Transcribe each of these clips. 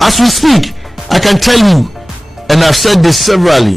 As we speak, I can tell you, and I've said this severally,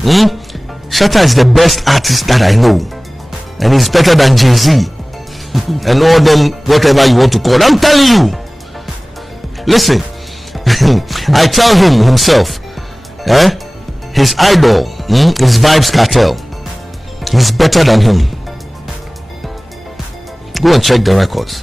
hmm? Shatta is the best artist that I know. And he's better than Jay Z. and all them, whatever you want to call. I'm telling you. Listen, I tell him himself, eh? his idol hmm, Vybz Kartel. He's better than him. Go and check the records.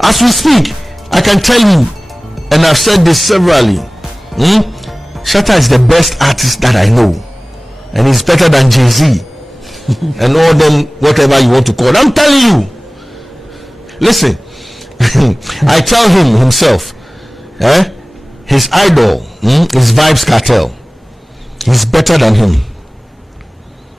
As we speak, I can tell you, and I've said this severally, hmm? Shatta is the best artist that I know. And he's better than Jay Z. and all them, whatever you want to call. I'm telling you. Listen, I tell him himself, eh? his idol hmm, is Vybz Kartel. He's better than him.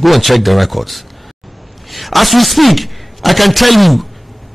Go and check the records. As we speak, I can tell you,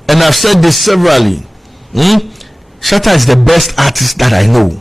and I've said this severally, hmm? Shatta is the best artist that I know.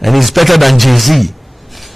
And he's better than Jay Z.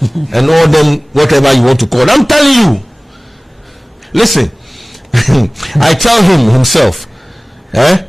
and all them, whatever you want to call. I'm telling you. Listen, I tell him himself, eh?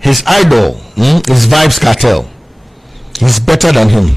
his idol hmm, is Vybz Kartel. He's better than him.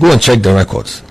Go and check the records.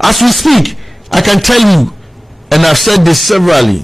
As we speak, I can tell you, and I've said this severally,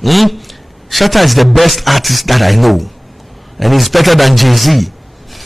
hmm? Shatta is the best artist that I know. And he's better than Jay Z.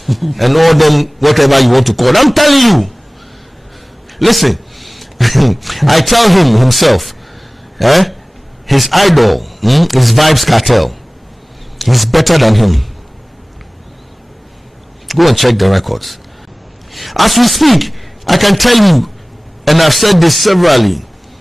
and all them, whatever you want to call. I'm telling you. Listen, I tell him himself, eh? his idol hmm, is Vybz Kartel. He's better than him. Go and check the records. As we speak, I can tell you, and I've said this severally,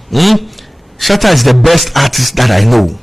hmm? Shatta is the best artist that I know.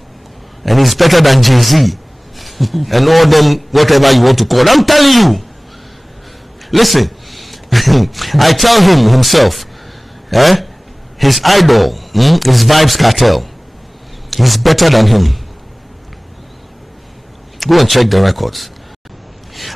And he's better than Jay Z. and all them, whatever you want to call. I'm telling you. Listen, I tell him himself, eh? his idol is Vybz Kartel. He's better than him. Go and check the records.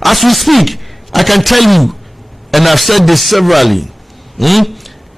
As we speak, I can tell you, and I've said this severally, hmm?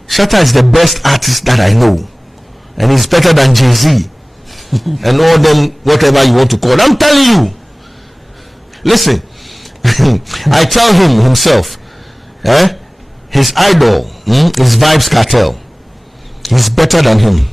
Shatta is the best artist that I know. And he's better than Jay Z. and all them, whatever you want to call. I'm telling you. Listen, I tell him himself, eh? his idol hmm, is Vybz Kartel. He's better than him.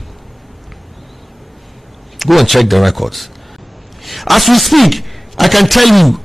Go and check the records. As we speak, I can tell you,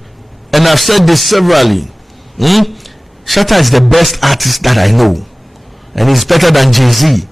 and I've said this severally, hmm? Shatta is the best artist that I know. And he's better than Jay Z.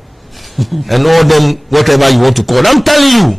and all them, whatever you want to call. I'm telling you.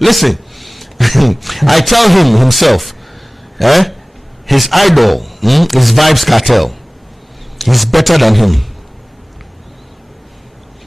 Listen, I tell him himself, eh? his idol is Vybz Kartel. He's better than him.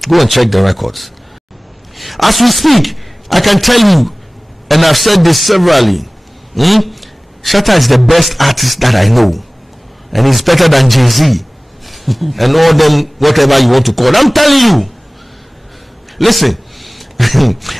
Go and check the records. As we speak, I can tell you, and I've said this severally, hmm? Shatta is the best artist that I know. And he's better than Jay Z. and all them, whatever you want to call. I'm telling you. Listen,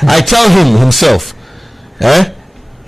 I tell him himself, eh?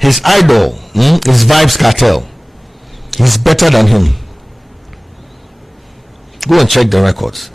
His idol hmm, is Vybz Kartel. He's better than him. Go and check the records.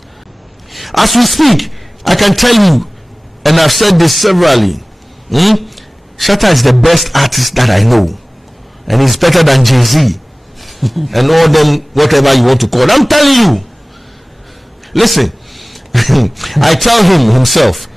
As we speak, I can tell you, and I've said this severally, hmm? Shatta is the best artist that I know. And he's better than Jay Z. and all them, whatever you want to call. I'm telling you. Listen, I tell him himself,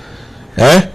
eh?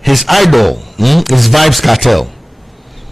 his idol hmm, is Vybz Kartel.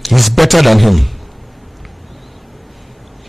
He's better than him.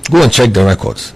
Go and check the records.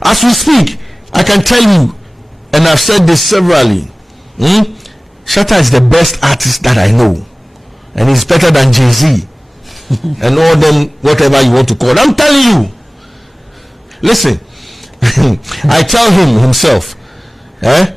As we speak, I can tell you, and I've said this severally, hmm? Shatta is the best artist that I know. And he's better than Jay Z. and all them, whatever you want to call. I'm telling you. Listen, I tell him himself, eh?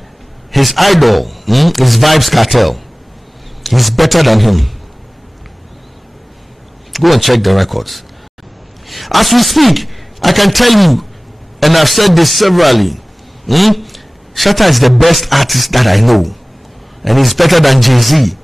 his idol hmm, Vybz Kartel. He's better than him. Go and check the records. As we speak, I can tell you, and I've said this severally, hmm? Shatta is the best artist that I know. And he's better than Jay Z.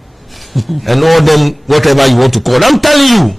and all them, whatever you want to call. I'm telling you.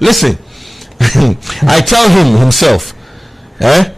Listen, I tell him himself, eh?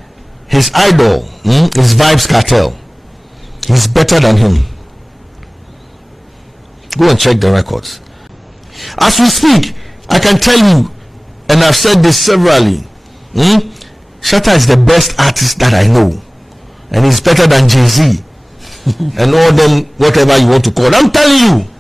his idol hmm, Vybz Kartel. He's better than him. Go and check the records. As we speak, I can tell you, and I've said this severally. Hmm? Shatta is the best artist that I know, and he's better than Jay Z and all them whatever you want to call. It. I'm telling you.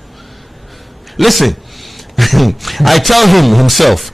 Listen, I tell him himself,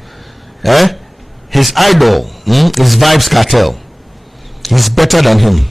eh? His idol hmm, is Vybz Kartel. He's better than him.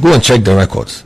Go and check the records.